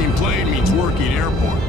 Working plane means working airport.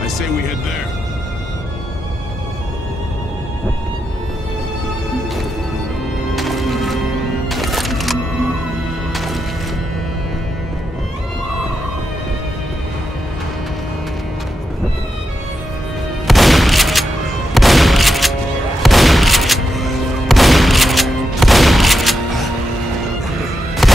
I say we head there.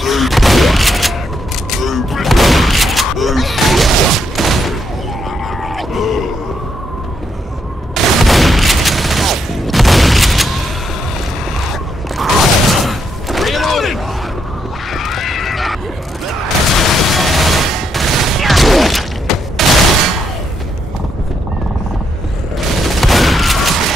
Please.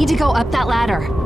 Need to go up that ladder.